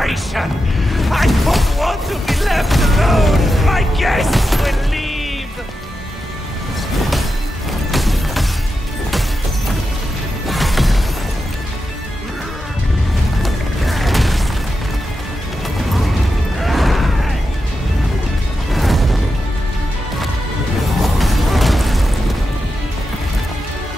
celebration. I don't want to be left alone. My guests will leave.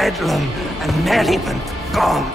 Bedlam and merriment gone?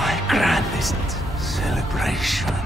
My grandest celebration.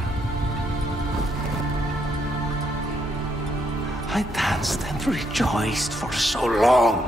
I danced and rejoiced for so long.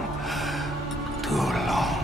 Too long.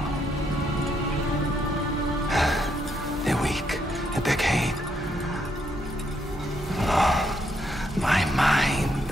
The week, a decade. My mind.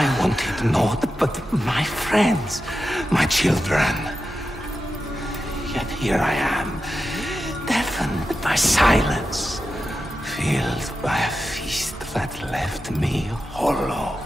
I wanted naught but my friends, my children. Yet here I am, deafened by silence, filled by a feast that left me hollow.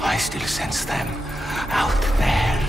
I still sense them out there,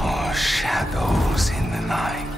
or shadows in the night.